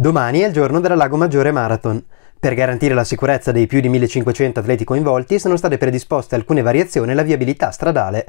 Domani è il giorno della Lago Maggiore Marathon. Per garantire la sicurezza dei più di 1500 atleti coinvolti sono state predisposte alcune variazioni alla viabilità stradale.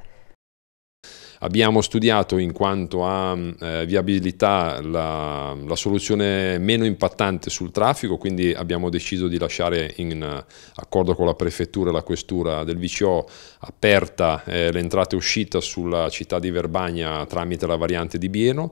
Abbiamo studiato in quanto a eh, viabilità la, la, soluzione meno impattante sul traffico, quindi abbiamo deciso di lasciare in accordo con la prefettura e la questura del VCO aperta eh, l'entrata e uscita sulla città di Verbagna tramite la variante di Bieno.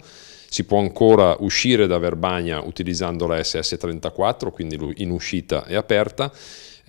Si può ancora uscire da Verbagna utilizzando la SS34, quindi in uscita e aperta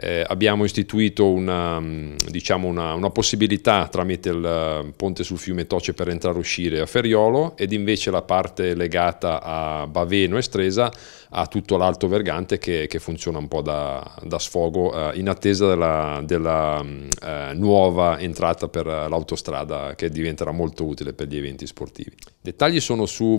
eh, abbiamo istituito una, mm, diciamo una, una, possibilità tramite il eh, ponte sul fiume Toce per entrare e uscire a Feriolo ed invece la parte legata a Baveno e Stresa a tutto l'Alto Vergante che, che, funziona un po' da, da sfogo eh, in attesa della, della mm, eh, nuova entrata per l'autostrada che diventerà molto utile per gli eventi sportivi. Dettagli sono su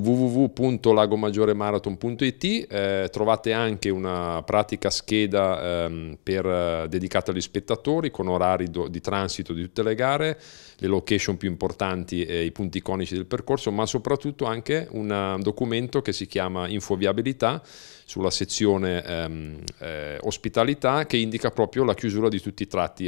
www.lagomaggioremarathon.it, eh, trovate anche una pratica scheda ehm, per eh, agli spettatori con orari do, di transito di tutte le gare, le location più importanti e i punti iconici del percorso, ma soprattutto anche un eh, documento che si chiama Infoviabilità sulla sezione ehm, eh, ospitalità che indica proprio la chiusura di tutti i tratti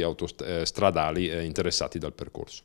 autostradali eh, interessati dal percorso.